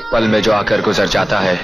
एक पल में जो आकर गुजर जाता है,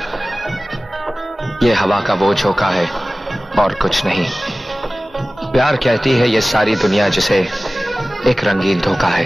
ये हवा का वो झोंका है और कुछ नहीं। प्यार कहती है ये सारी दुनिया जिसे एक रंगीन धोखा है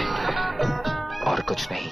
और कुछ नहीं।